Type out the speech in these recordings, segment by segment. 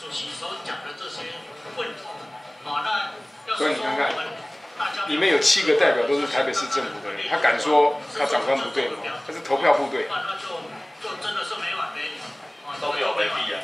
主席所讲的这些问题，好，那要所以你看看，里面有七个代表都是台北市政府的人，他敢说他长官不对吗？他是投票部队。那那就就真的是没完没了，都没有回避啊。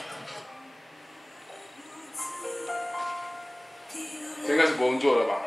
这应该是博文做的吧？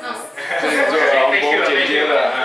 嗯，做的，博文剪接的。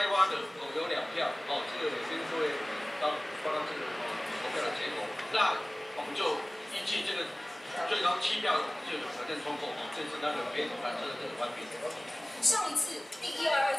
开挖的哦有两票，哦，这个先各位到报到这个投票的结果。那我们就依据这个最高七票就有条件通过，哦，这是那个变反这个这个官兵。上一次第一二二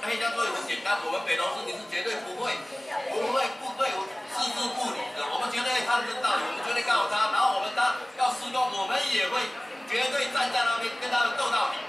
可以这样做也很简单，我们北投市民是绝对不会不会不对我置之不理的，我们绝对抗争到底，我们绝对告他，然后我们他要施工，我们也会绝对站在那边跟他们斗到底。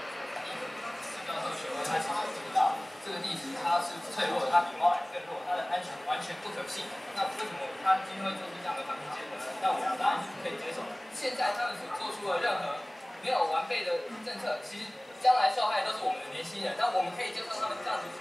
教授学问，他其实知道这个地质它是脆弱的，它比猫还更弱，它的安全完全不可信。那为什么他今天会做出这样的反应结果呢？那我们当然是可以接受。现在他们所做没有完备的政策，其实将来受害都是我们的年轻人。那我们可以接受他们这样子去。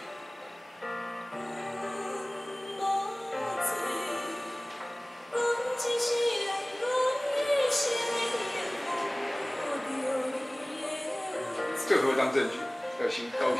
这个会当证据，要行高兴。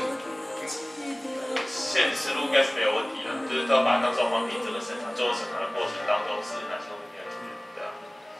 现实路应该是没有问题的，就是要把当时黄平整个审查，最后审查的过程当中是哪些问题要解决？对啊，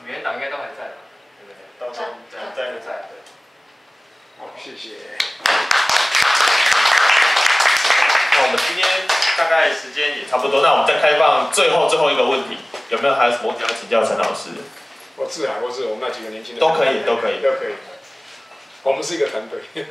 原党应该都还在吧？对不对？到时候在在就在，对。好，谢谢。那我们今天大概时间也差不多，那我们再开放最后最后一个问题，有没有还有什么问题要请教陈老师？我自然或是我们那几个年轻人都可以，都可以，都可以。我们是一个团队。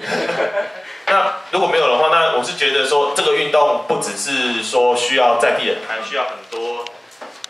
那如果没有的话，那我是觉得说这个运动不只是说需要在地人，还需要很多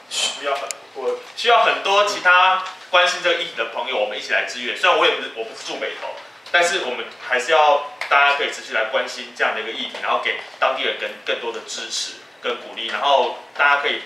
需要很我需要很多其他关心这个议题的朋友，我们一起来支援。虽然我也不是我不是住北投，但是我们还是要大家可以持续来关心这样的一个议题，然后给当地人更更多的支持跟鼓励，然后大家可以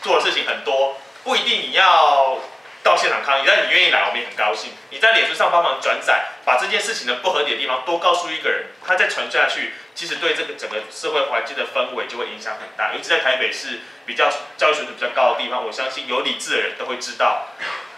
做的事情很多，不一定你要。到现场抗议，但你愿意来，我们也很高兴。你在脸书上帮忙转载，把这件事情的不合理的地方多告诉一个人，他再传下去，其实对这个整个社会环境的氛围就会影响很大。尤其在台北市比较教育水准比较高的地方，我相信有理智的人都会知道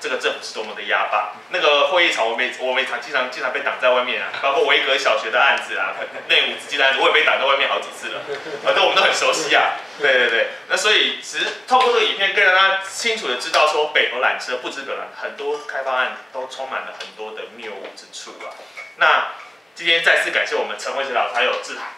这个政府是多么的压霸。那个会议场，我每我每场经常经常被挡在外面啊，包括维格小学的案子啊，内五子的案子，我也被挡在外面好几次了，反正我们都很熟悉啊。对对对，那所以其实透过这个影片，更让大家清楚的知道说，北投缆车不止北缆，很多开发案都充满了很多的谬误之处啊。那今天再次感谢我们陈慧杰老师还有志海。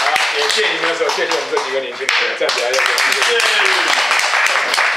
好，也谢谢你们的时候，谢谢我们这几个年轻人，站起来要给谢谢。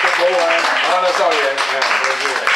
这博文，然后呢少年，你看都是。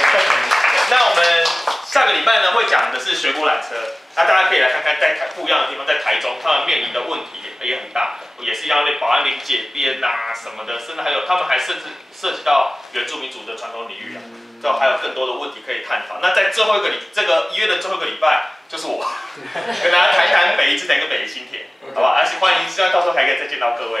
会讲的是水果缆车，那大家可以来看看在台不一样的地方，在台中他们面临的问题也也很大，也是一样的保安林解编呐什么的，甚至还有他们还甚至涉及到原住民族的传统领域啊，这还有更多的问题可以探讨。那在最后一个礼这个一月的最后一个礼拜，就是我 跟大家谈一谈北一之田跟北一新田，好吧？而且欢迎，希望到时候还可以再见到各位，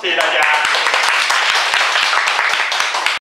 谢谢大家。